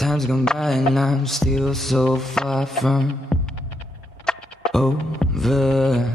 Time's gone by and I'm still so far from over.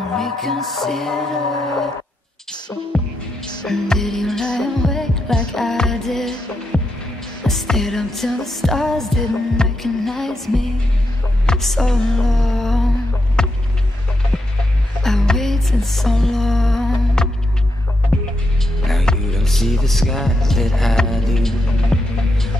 reconsider. Did you lie awake like I did? I stayed up till the stars didn't recognize me so long. I waited so long. Now you don't see the skies that I do.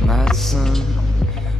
My sun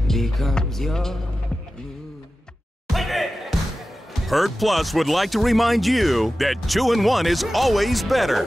becomes your. Pert Plus would like to remind you that two in one is always better.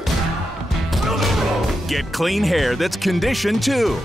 Get clean hair that's conditioned too.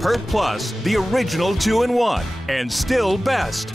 Pert Plus, the original two in one, and still best.